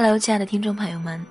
Hello，亲爱的听众朋友们，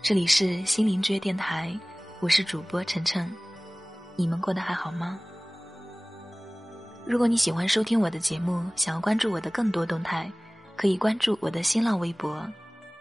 这里是心灵之约电台，我是主播晨晨，你们过得还好吗？如果你喜欢收听我的节目，想要关注我的更多动态，可以关注我的新浪微博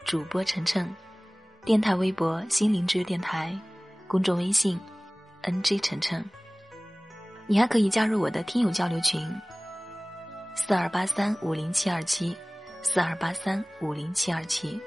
主播晨晨，电台微博心灵之约电台，公众微信 NG 晨晨。你还可以加入我的听友交流群：四二八三五零七二七，四二八三五零七二七。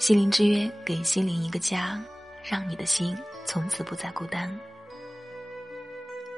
心灵之约，给心灵一个家，让你的心从此不再孤单。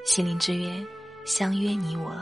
心灵之约，相约你我，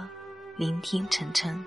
聆听晨晨。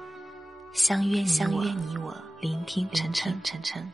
相约相约你我，聆听晨晨晨晨。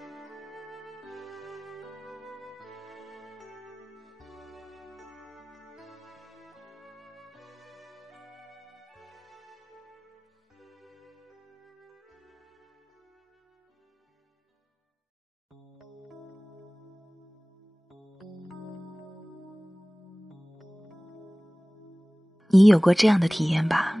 你有过这样的体验吧？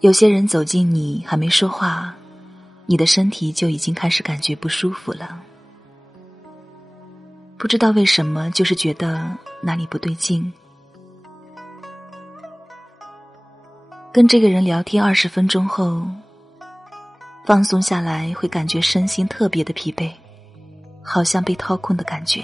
有些人走近你还没说话，你的身体就已经开始感觉不舒服了。不知道为什么，就是觉得哪里不对劲。跟这个人聊天二十分钟后，放松下来，会感觉身心特别的疲惫，好像被掏空的感觉。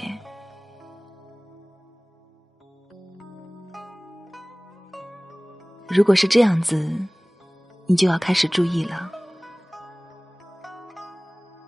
如果是这样子，你就要开始注意了。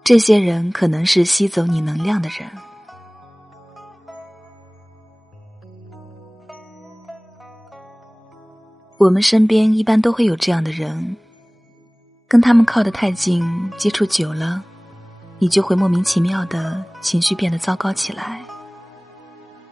这些人可能是吸走你能量的人。我们身边一般都会有这样的人，跟他们靠得太近，接触久了，你就会莫名其妙的情绪变得糟糕起来，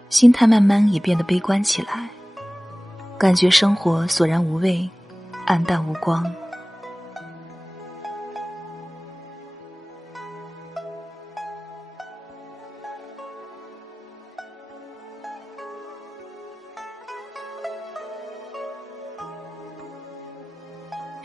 心态慢慢也变得悲观起来。感觉生活索然无味，暗淡无光。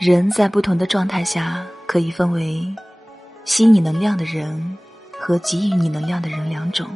人在不同的状态下，可以分为吸你能量的人和给予你能量的人两种。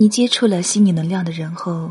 你接触了吸你能量的人后，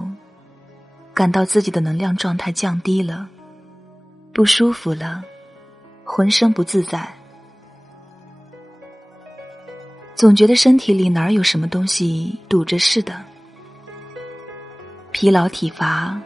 感到自己的能量状态降低了，不舒服了，浑身不自在，总觉得身体里哪儿有什么东西堵着似的，疲劳体乏，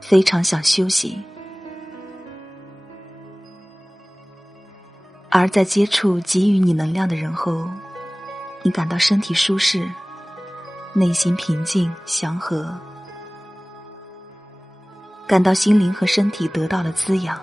非常想休息。而在接触给予你能量的人后，你感到身体舒适。内心平静祥和，感到心灵和身体得到了滋养，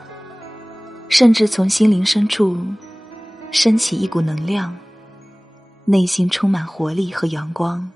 甚至从心灵深处升起一股能量，内心充满活力和阳光。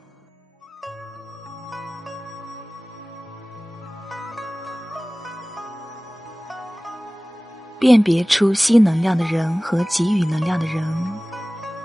辨别出吸能量的人和给予能量的人，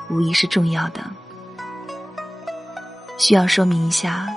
无疑是重要的。需要说明一下，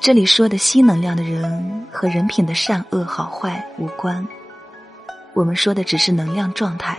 这里说的吸能量的人和人品的善恶好坏无关，我们说的只是能量状态。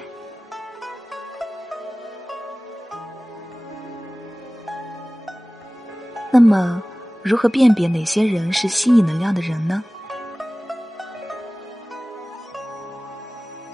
那么，如何辨别哪些人是吸引能量的人呢？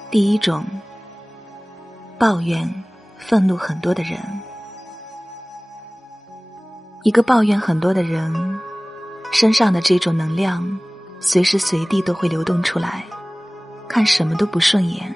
第一种，抱怨、愤怒很多的人。一个抱怨很多的人，身上的这种能量，随时随地都会流动出来，看什么都不顺眼，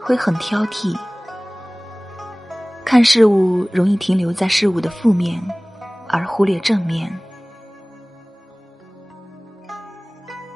会很挑剔，看事物容易停留在事物的负面，而忽略正面，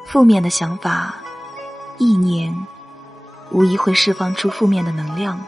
负面的想法、意念，无疑会释放出负面的能量。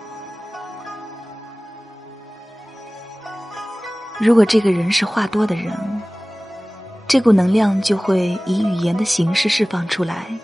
如果这个人是话多的人，这股能量就会以语言的形式释放出来，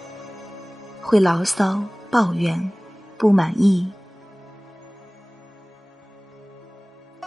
会牢骚、抱怨、不满意。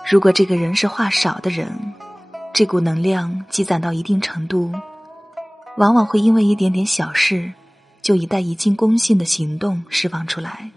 如果这个人是话少的人，这股能量积攒到一定程度，往往会因为一点点小事，就以带一进攻性的行动释放出来。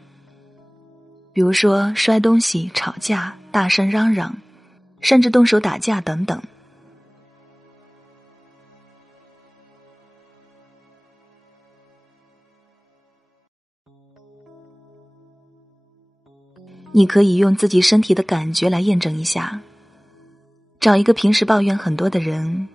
比如说摔东西、吵架、大声嚷嚷，甚至动手打架等等。你可以用自己身体的感觉来验证一下。找一个平时抱怨很多的人，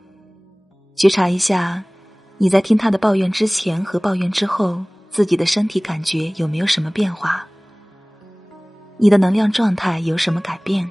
觉察一下，你在听他的抱怨之前和抱怨之后，自己的身体感觉有没有什么变化？你的能量状态有什么改变？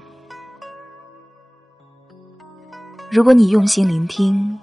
如果你用心聆听，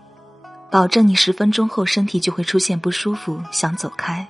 保证你十分钟后身体就会出现不舒服，想走开。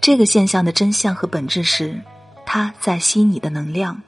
这个现象的真相和本质是，它在吸你的能量。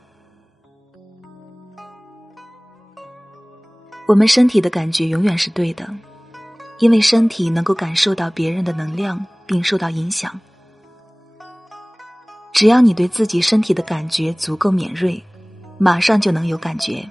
我们身体的感觉永远是对的，因为身体能够感受到别人的能量并受到影响。只要你对自己身体的感觉足够敏锐，马上就能有感觉。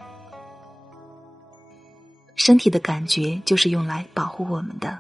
身体的感觉就是用来保护我们的。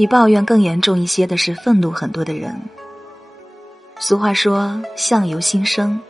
比抱怨更严重一些的是愤怒很多的人。俗话说“相由心生”，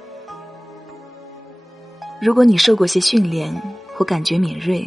如果你受过些训练或感觉敏锐，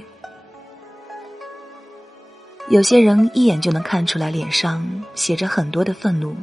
有些人一眼就能看出来脸上写着很多的愤怒。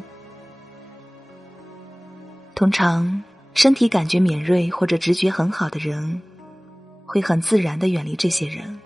通常，身体感觉敏锐或者直觉很好的人，会很自然的远离这些人。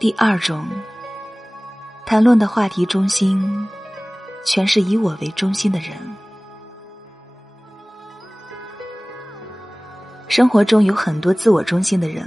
第二种，谈论的话题中心，全是以我为中心的人。生活中有很多自我中心的人，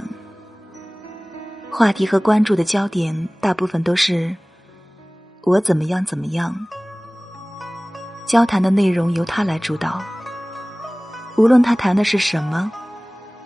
话题和关注的焦点大部分都是我怎么样怎么样。交谈的内容由他来主导，无论他谈的是什么，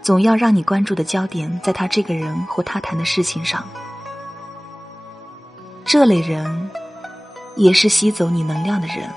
总要让你关注的焦点在他这个人或他谈的事情上。这类人，也是吸走你能量的人。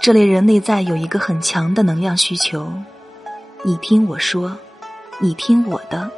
这类人内在有一个很强的能量需求，你听我说，你听我的。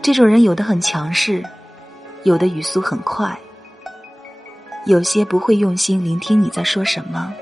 这种人有的很强势，有的语速很快，有些不会用心聆听你在说什么。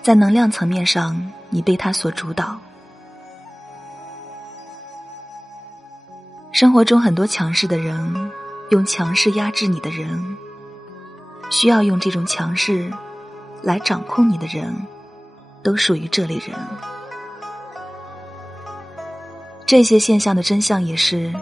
在能量层面上，你被他所主导。生活中很多强势的人，用强势压制你的人，需要用这种强势来掌控你的人，都属于这类人。这些现象的真相也是，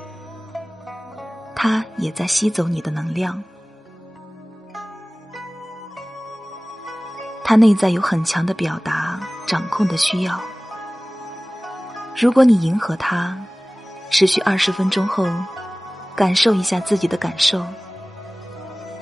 他也在吸走你的能量。他内在有很强的表达、掌控的需要。如果你迎合他。持续二十分钟后，感受一下自己的感受。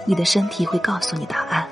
你的身体会告诉你答案。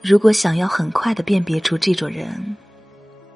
如果想要很快的辨别出这种人，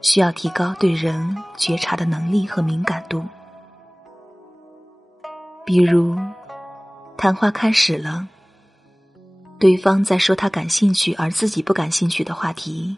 需要提高对人觉察的能力和敏感度。比如，谈话开始了，对方在说他感兴趣而自己不感兴趣的话题。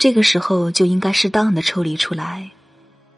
这个时候就应该适当的抽离出来，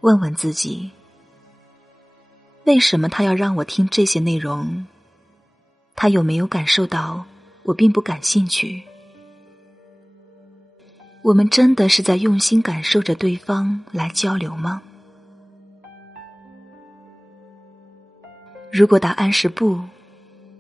问问自己：为什么他要让我听这些内容？他有没有感受到我并不感兴趣？我们真的是在用心感受着对方来交流吗？如果答案是不，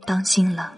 当心了，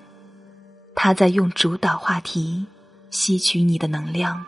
他在用主导话题吸取你的能量。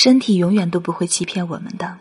身体永远都不会欺骗我们的。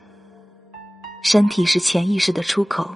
身体是潜意识的出口，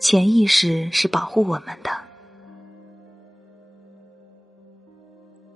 潜意识是保护我们的。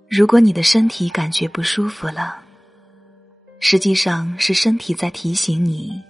如果你的身体感觉不舒服了，实际上是身体在提醒你，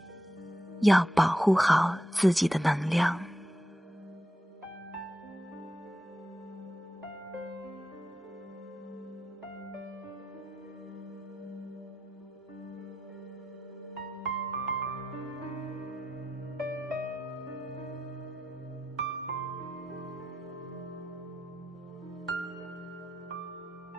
要保护好自己的能量。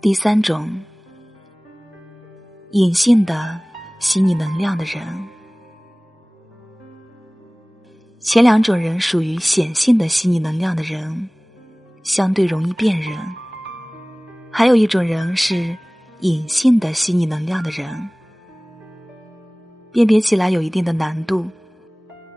第三种，隐性的吸你能量的人。前两种人属于显性的吸你能量的人，相对容易辨认；还有一种人是隐性的吸你能量的人，辨别起来有一定的难度。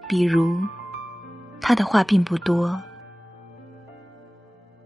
比如，他的话并不多。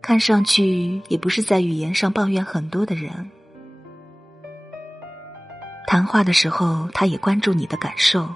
看上去也不是在语言上抱怨很多的人，谈话的时候他也关注你的感受，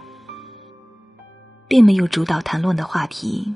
并没有主导谈论的话题，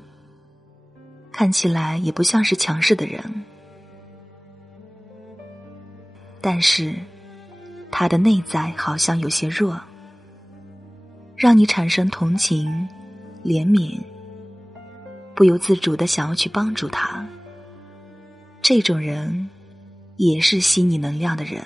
看起来也不像是强势的人，但是他的内在好像有些弱，让你产生同情、怜悯，不由自主的想要去帮助他。这种人，也是吸你能量的人。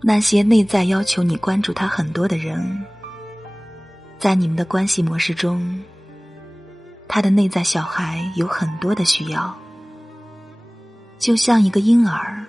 那些内在要求你关注他很多的人，在你们的关系模式中，他的内在小孩有很多的需要，就像一个婴儿，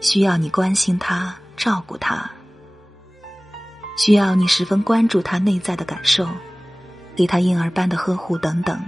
需要你关心他。照顾他，需要你十分关注他内在的感受，给他婴儿般的呵护等等。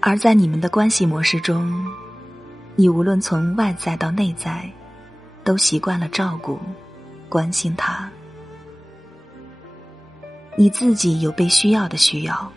而在你们的关系模式中，你无论从外在到内在，都习惯了照顾、关心他。你自己有被需要的需要，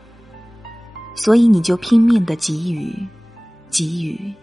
所以你就拼命的给予，给予。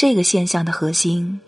这个现象的核心，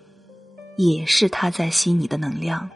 也是他在吸你的能量。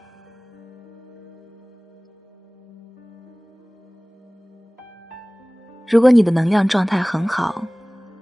如果你的能量状态很好，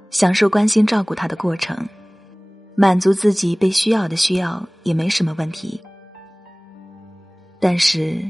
享受关心照顾他的过程，满足自己被需要的需要也没什么问题。但是，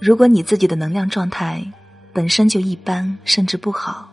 如果你自己的能量状态本身就一般，甚至不好，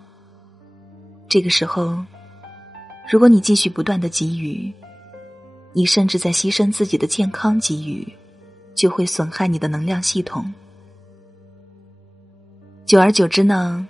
这个时候。如果你继续不断的给予，你甚至在牺牲自己的健康给予，就会损害你的能量系统。久而久之呢，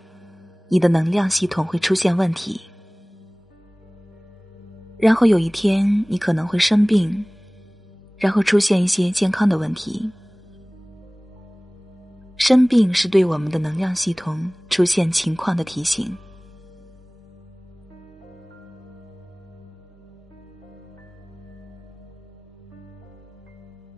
你的能量系统会出现问题，然后有一天你可能会生病，然后出现一些健康的问题。生病是对我们的能量系统出现情况的提醒。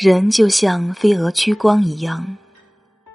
人就像飞蛾趋光一样，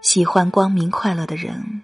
喜欢光明快乐的人，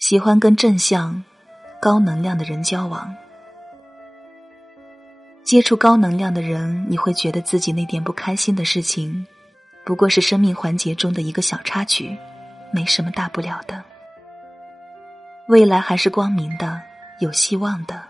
喜欢跟正向、高能量的人交往。接触高能量的人，你会觉得自己那点不开心的事情，不过是生命环节中的一个小插曲，没什么大不了的。未来还是光明的，有希望的。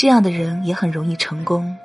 这样的人也很容易成功。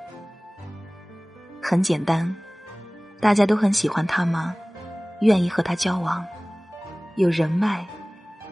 很简单，大家都很喜欢他吗？愿意和他交往，有人脉，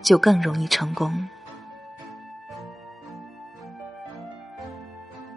就更容易成功。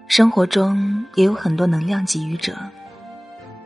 生活中也有很多能量给予者，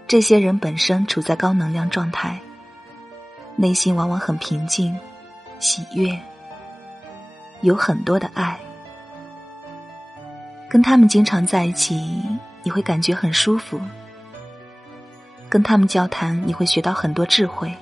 这些人本身处在高能量状态，内心往往很平静、喜悦，有很多的爱。跟他们经常在一起，你会感觉很舒服；跟他们交谈，你会学到很多智慧，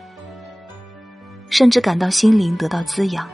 甚至感到心灵得到滋养。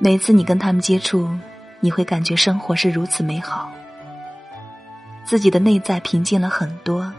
每次你跟他们接触，你会感觉生活是如此美好，自己的内在平静了很多，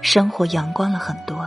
生活阳光了很多。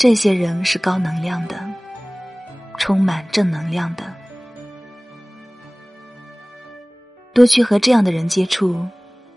这些人是高能量的，充满正能量的。多去和这样的人接触，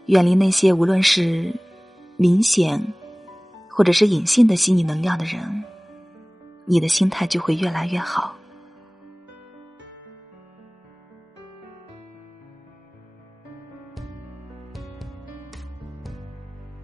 远离那些无论是明显或者是隐性的吸你能量的人，你的心态就会越来越好。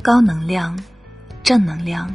高能量、正能量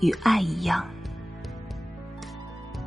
与爱一样。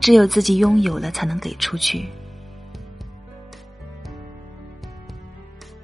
只有自己拥有了，才能给出去。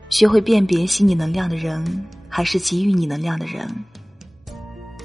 学会辨别吸你能量的人，还是给予你能量的人。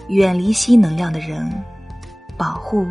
远离吸能量的人，保护、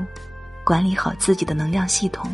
管理好自己的能量系统，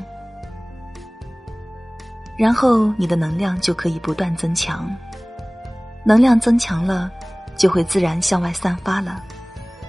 然后你的能量就可以不断增强。能量增强了，就会自然向外散发了，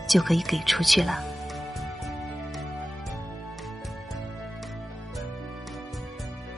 就可以给出去了。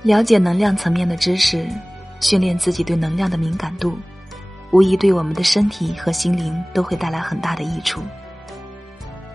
了解能量层面的知识，训练自己对能量的敏感度，无疑对我们的身体和心灵都会带来很大的益处。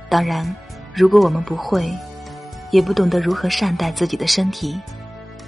当然，如果我们不会，也不懂得如何善待自己的身体，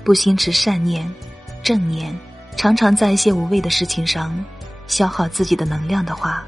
不心持善念、正念，常常在一些无谓的事情上消耗自己的能量的话，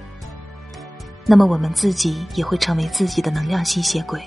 那么我们自己也会成为自己的能量吸血鬼。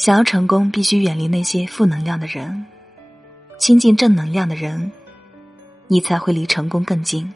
想要成功，必须远离那些负能量的人，亲近正能量的人，你才会离成功更近。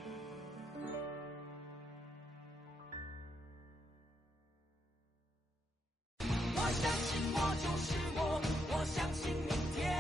我相信我就是我，我相信明天，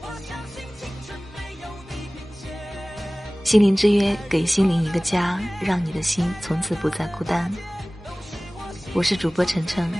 我相信青春没有地平线心灵之约，给心灵一个家，让你的心从此不再孤单。我是主播晨晨。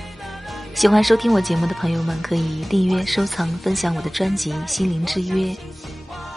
喜欢收听我节目的朋友们，可以订阅、收藏、分享我的专辑《心灵之约》，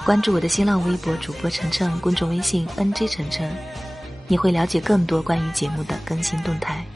关注我的新浪微博主播晨晨，公众微信 NJ 晨晨，你会了解更多关于节目的更新动态。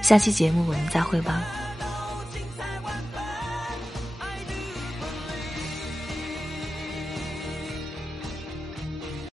下期节目我们再会吧。